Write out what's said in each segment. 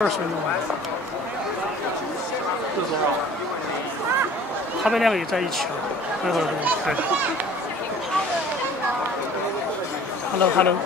二十分钟。这多少？他们两个也在一起了。对对对对。Hello Hello。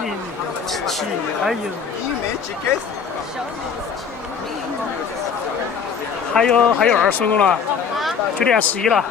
你七还有。还有还有二十分钟了，就练十一了。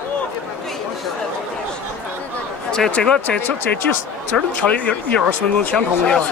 这这个这这这几十这儿跳一一二十分钟相同的了。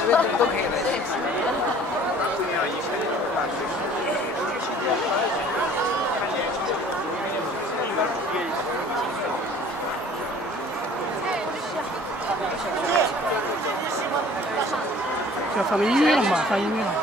要放音乐了嘛？放音乐了。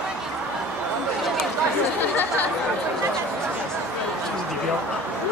这是地标，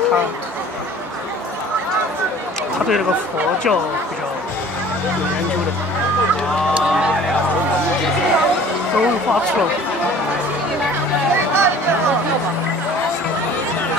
他。他对那个佛教比较有研究的，都发出了，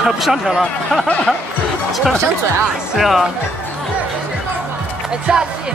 还不想跳了，不想转啊？对啊。哎，炸鸡。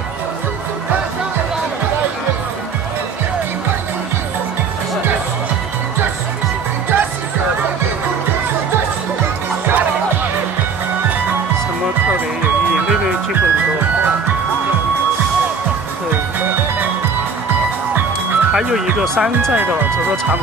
还有一个山寨的这个茶母，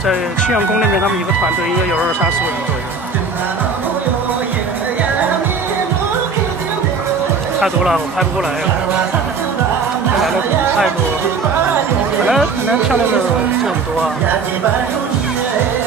在青阳宫那边，他们一个团队应该有二三十个人左右。太多了，我拍不过来，来的太多。本来本来漂亮的就很多啊，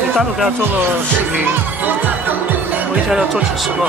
你单独给他做个视频，我一天要做几十个。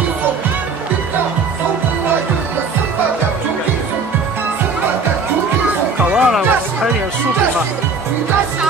拍点视频吧。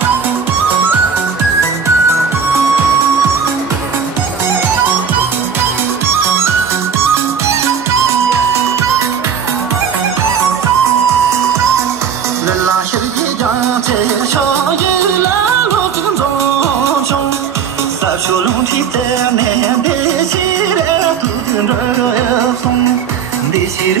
这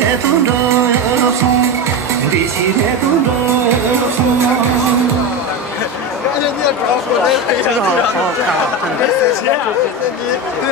个好好好看啊！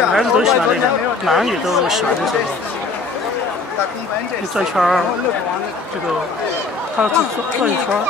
男人都喜欢这个，男女都喜欢这首。一转圈儿，这个他转转一圈儿。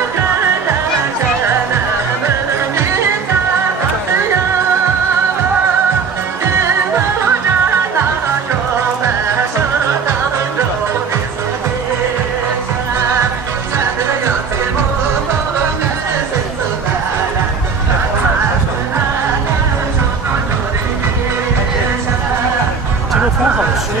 风好舒服，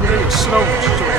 应该有四到五只左右。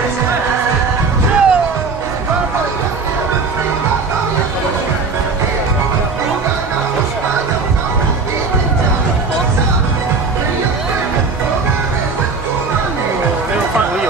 哦，那个范围有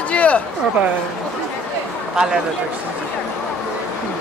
二百他来了这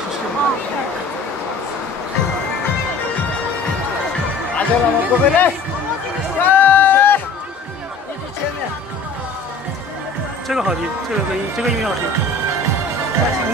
是什么啊这个好听这个音这个音乐好听。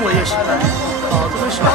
我也喜欢。哦这都喜欢。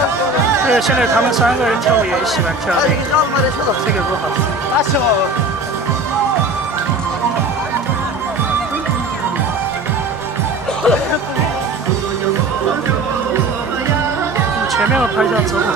对现在他们三个人跳舞也喜欢跳这个。不好听。那时候前面我拍一下走走。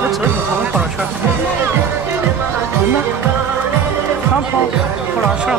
那走走他们跑哪去了？人呢？他跑跑哪去了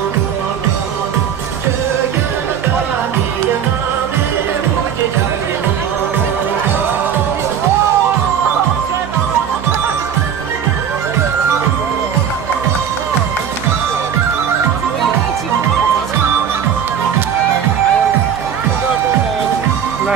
The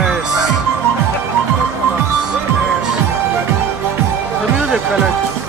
music I like.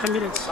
太没得吃。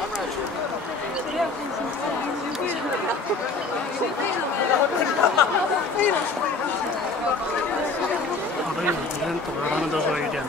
好多人今天读了，他们都说有点累。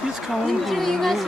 第一次看温补，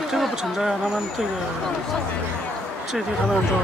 这个不存在啊，他们这个这对他们都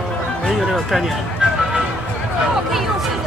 没有这个概念。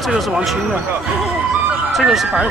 这个是王清的，这个是白河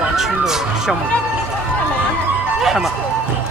王清的项目，看吧，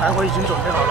白河已经准备好了，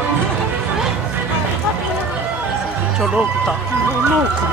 叫洛古达洛洛古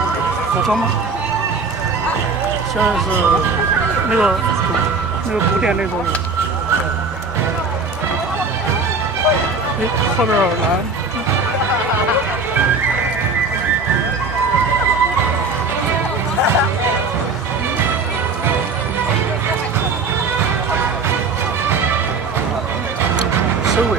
服装吗？现在是那个那个古典那种。哎，后边有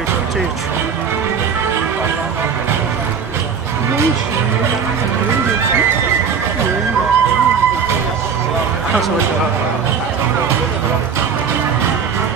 这一这一曲。拥挤，看什么？情况？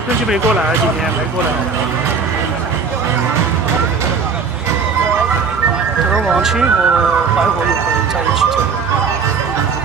任琪没过来，今天没过来。而王清和白河有可能在一起。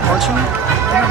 王清今天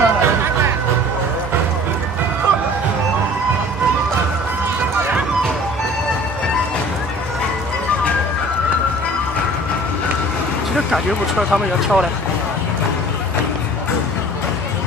感觉不出来他们要跳的。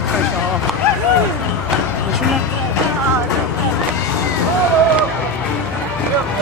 看一下啊，王清呢？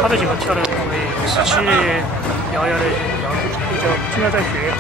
他的几个跳的会死气摇摇的，摇比较现在在学。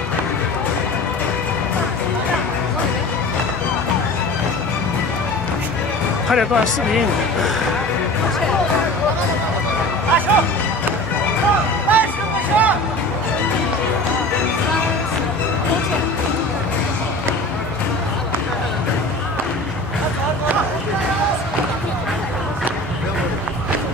拍了段视频。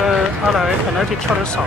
对？应该阿来本来就跳的少。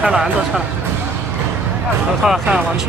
看男的唱，我看看王清。